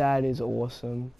That is awesome.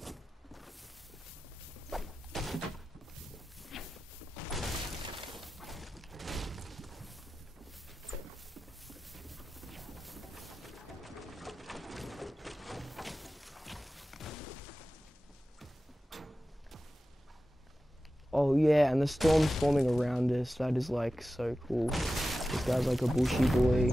Oh yeah, and the storm's forming around us. That is like so cool. This guy's like a bushy boy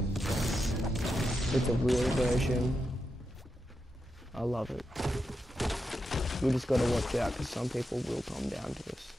with the real version. I love it. We just gotta watch out because some people will come down to us.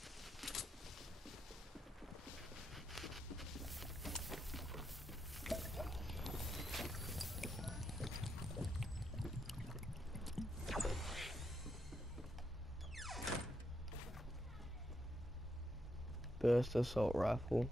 Burst assault rifle.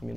Let me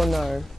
Oh no.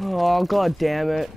Oh god damn it.